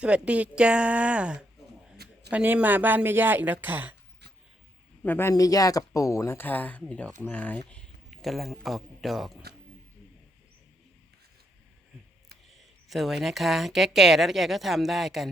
สวัสดีจ้า วันนี้มาบ้านแม่ย่าอีกแล้วค่ะ มาบ้านแม่ย่ากับปู่นะคะ มีดอกไม้กำลังออกดอก สวยนะคะ แก่ ๆ แล้วแกก็ทำได้กัน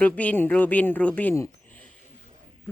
รูบิน รูบิน รูบิน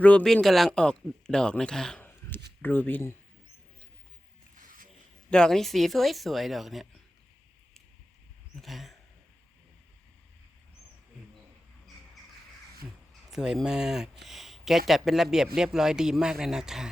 รูบินกำลังออกดอกนะคะ รูบิน ดอกนี้สีสวยๆดอกเนี้ยนะคะ วยมาก แกจัดเป็นระเบียบเรียบร้อยดีมากเลยนะคะ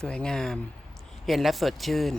สวยงาม เห็นแล้วสดชื่น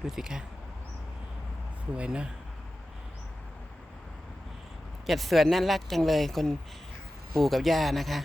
ดูสิคะสวยเนอะจัดสวนน่ารักจังเลยคนปู่กับย่านะคะ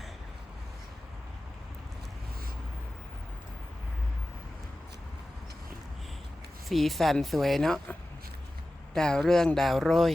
สีสันสวยเนาะดาวเรื่องดาวโรย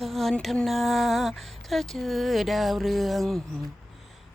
ตอนทำนาถ้าเจอดาวเรือง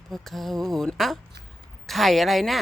พอเขาอ้าไข่อะไรน่ะ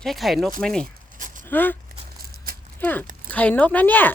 ใช่ไข่นกไหมนี่ฮะเนี่ยไข่นกนะเนี่ย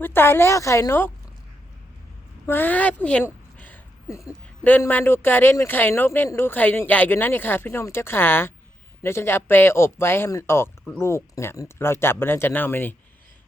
วิตายแล้วไข่นกว้ายเพิ่งเห็น เดินมาดูการเด้นเป็นไข่นกเนี่ยดูไข่ใหญ่อยู่นะนี่ค่ะ พี่น้องเจ้าขาเดี๋ยวฉันจะเอาไปอบไว้ให้มันออกลูกเนี่ย เราจับไปแล้วจะเน่าไหมนี่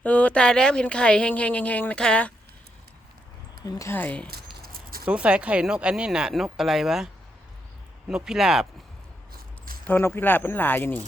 เออตายแล้วเห็นไข่แห้งๆแหงๆนะคะ เห็นไข่ สงสัยไข่นกอันนี้น่ะนกอะไรวะ นกพิราบ เพราะนกพิราบมันหลายอยู่นี่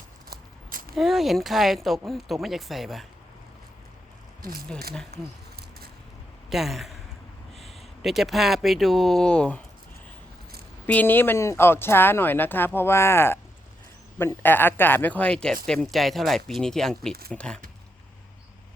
เออเห็นไข่ตกตกไมาจากใส่ปะเดิดนะจ้าเดี๋ยวจะพาไปดู ปีนี้มันออกช้าหน่อยนะคะ เพราะว่ามันอ่าอากาศไม่ค่อยจะเต็มใจเท่าไหร่ปีนี้ที่อังกฤษนะคะ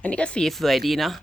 อันนี้ก็สีสวยดีเนาะ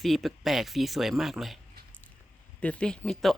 สีแปลกๆ สีสวยมากเลย ดูสิ มีโต๊ะ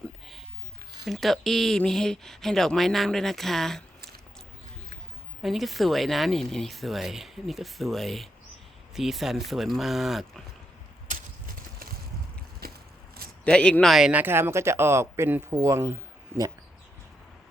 เป็นเก้าอี้มีให้ให้ดอกไม้นั่งด้วยนะคะ อันนี้ก็สวยนะ นี่นี่สวยนนี้ก็สวย สีสันสวยมากเดี๋ยวอีกหน่อยนะคะ มันก็จะออกเป็นพวงเนี่ย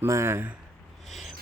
มา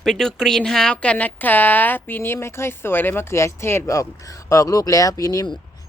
ไปดูกรีนเฮาส์กันนะคะ ปีนี้ไม่ค่อยสวยเลยมะเขือเทศออกออกลูกแล้ว ปีนี้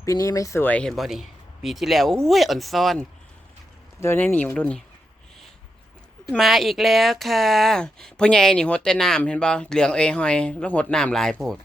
ปีนี้ไม่สวยเห็นบ่นี่ ปีที่แล้วอุ้ยอ่อนซ่อน โดยในหนีมงดูนี่มาอีกแล้วค่ะพ่อใหญ่นี่หดแต่น้ำเห็นบ่เหลืองเอหอย แล้วหดน้ำหลายโพด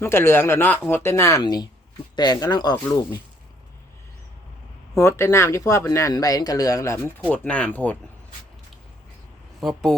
มันก็เหลืองแล้วเนาะหดแต่น้ำนี่ แตงกำลังออกลูกนี่หดแต่น้ำที่พ่อเป็นนั่นใบมันก็เหลืองแล้วมันโพดน้ำโพดพอปู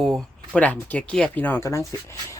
พอดามเกี้ยเกี้ยพี่น้องกำลังสิ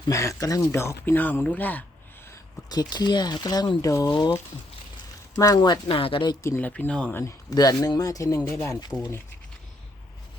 หมากกำลังดอกพี่น้องมึงดูล่ะเกี้ยเกี้ยกำลังดอก มางวดหนาก็ได้กินแล้วพี่น้องอันนี้ เดือนหนึ่งมาเทนึงได้บ้านปูเนี่ย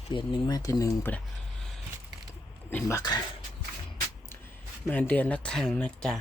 เดือนหนึ่งมาเทนึงปะเห็นบักมาเดือนละครั้งนะจ๊ะ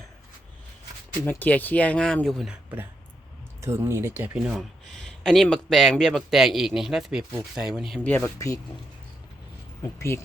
มาเกียเคี้ยงามอยู่พุ่นนะปะถึงนี่ได้จ้ะพี่น้อง อันนี้บักแตงเบี้ยบักแตงอีกนี่แล้วจะไปปลูกใส่วันนี้เบี้ยบักพริกบักพริก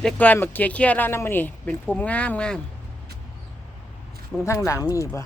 เด็กก่อนบักเกียเคี้ยแล้วนะมันนี่เป็นภูมิงามงาม มึงทั้งหลังมีปะ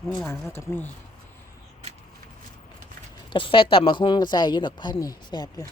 ข้งหลังแล้วก็มีกาแฟตับมะฮุงก็ใส่อยู่หลักพันนี่แซ่บอยู่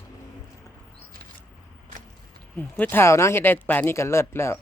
ผู้เฒ่าเนาะเฮ็ดได้ป่านนี้ก็เลิศแล้ว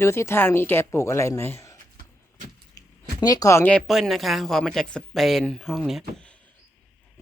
ดูที่ทางนี้แกปลูกอะไรไหม นี่ของยายเปิ้ลนะคะ ของมาจากสเปนห้องเนี้ย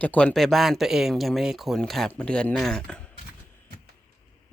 จะขนไปบ้านตัวเองยังไม่ได้ขนค่ะมาเดือนหน้า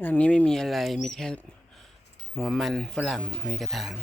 อันนี้ไม่มีอะไรมีแค่หัวมันฝรั่งในกระถาง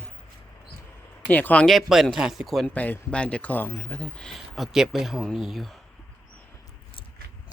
เนี่ยของแยายเปิ่นค่ะ สิควรไปบ้านเจ้าของแล้วก็เอาเก็บไว้ห้องนี้อยู่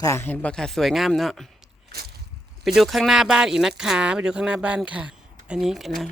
ค่ะ เห็นปะค่ะสวยงามเนาะไปดูข้างหน้าบ้านอีกนะคะ ไปดูข้างหน้าบ้านค่ะ อันนี้กำลัง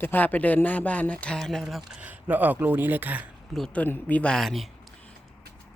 จะพาไปเดินหน้าบ้านนะคะ แล้วเราเราออกรูนี้เลยค่ะรูต้นวิบาเนี่ย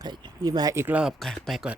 ไปวิบาอีกรอบค่ะ ไปก่อน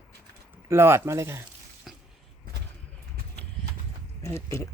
รอดมาเลยค่ะ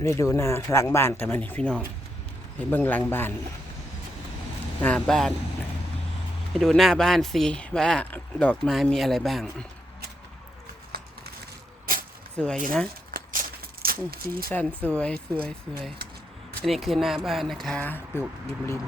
ไปดูหน้าหลังบ้านกันมานี่พี่น้องไปเบิ้องหลังบ้านหน้าบ้านไปดูหน้าบ้านสิว่าดอกไม้มีอะไรบ้าง สวยนะสีสันสวยสวยสวยอันนี้คือหน้าบ้านนะคะปลูกริมริม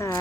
ฮา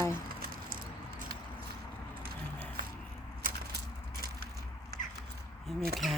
เห็นไหมคะ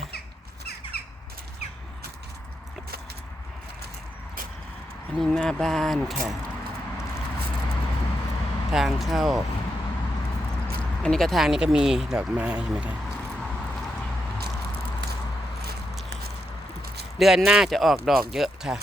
อันนี้หน้าบ้านค่ะ ทางเข้า อันนี้ก็ทางนี้ก็มีดอกไม้เห็นไหมคะเดือนหน้าจะออกดอกเยอะค่ะ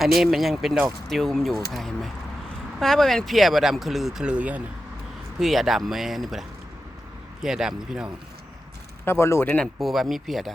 อันนี้มันยังเป็นดอกติวมอยู่ค่ะเห็นไหมว่าเป็นเพียบดำคลือคลือเยอะนะเพียดำแม่นี่ป่ะเพียดำนี่พี่น้อง เราบอลูได้นั่นปูว่ามีเพียด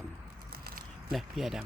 ำนะเพียด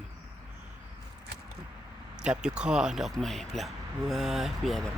ำจับจุข้อดอกไม้ปล่ะเว้ยเพียด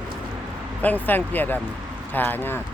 ำตั้งสร้างเพียดำชายาก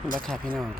นี่ราคาพี่น้อง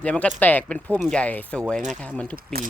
เดี๋ยวมันก็แตกเป็นพุ่มใหญ่สวยนะคะ เหมือนทุกปี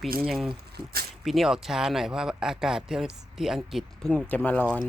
ปีนี้ยังปีนี้ออกช้าหน่อยเพราะอากาศที่ที่อังกฤษเพิ่งจะมาร้อน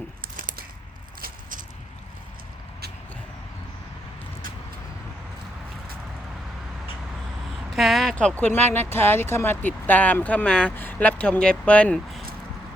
ค่ะ ขอบคุณมากนะคะ ที่เข้ามาติดตามเข้ามารับชมยายเปิ้ล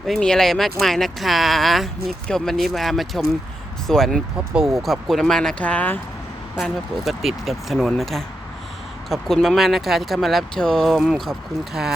ไม่มีอะไรมากมายนะคะมีชมวันนี้มามาชมสวนพ่อปู่ ขอบคุณมากนะคะ บ้านพ่อปู่ก็ติดกับถนนนะคะ ขอบคุณมากๆนะคะ ที่เข้ามารับชม ขอบคุณค่ะ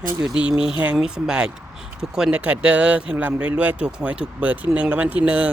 ให้อยู่ดีมีแหงมีสบายทุกคนนะคะเด้อทั้งลำรวยๆถูกหวยถูกเบอร์ที่หนึ่งแล้ววันที่หนึ่ง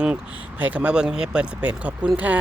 ใครเข้ามาเบิ่งให้เปิดสเปนขอบคุณค่ะ